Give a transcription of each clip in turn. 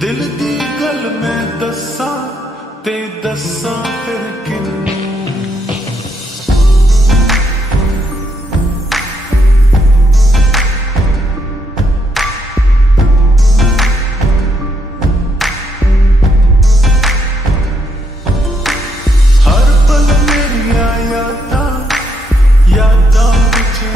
दिल की गल मैं दसा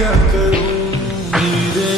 Yeah, girl. Yeah.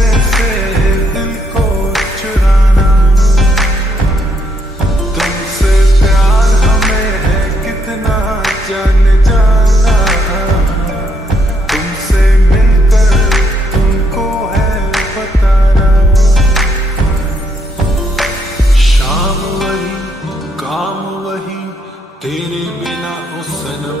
सनम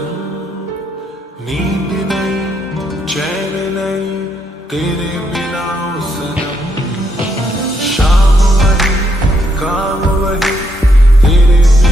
नींद नहीं चैन नहीं तेरे बिना सनम शाम वही काम वही तेरे बिना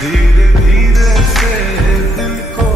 धीरे धीरे से दिल को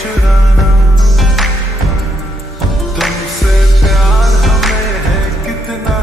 चुराना। तुमसे प्यार हमें है कितना,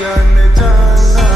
जाने जाना।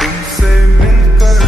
तुमसे मिलकर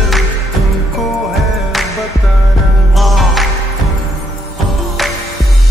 तुमको है बताना।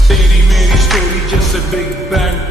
तेरी मेरी स्टोरी जैसे बिग बैंग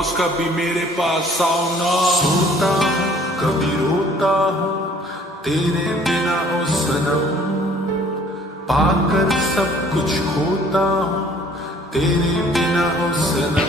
वापस कभी मेरे पास आओ ना सोता हूँ, कभी रोता हूँ, तेरे बिना ओ सनम। पाकर सब कुछ खोता हूँ, तेरे बिना ओ सनम।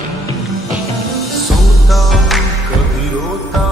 सोता हूँ, कभी रोता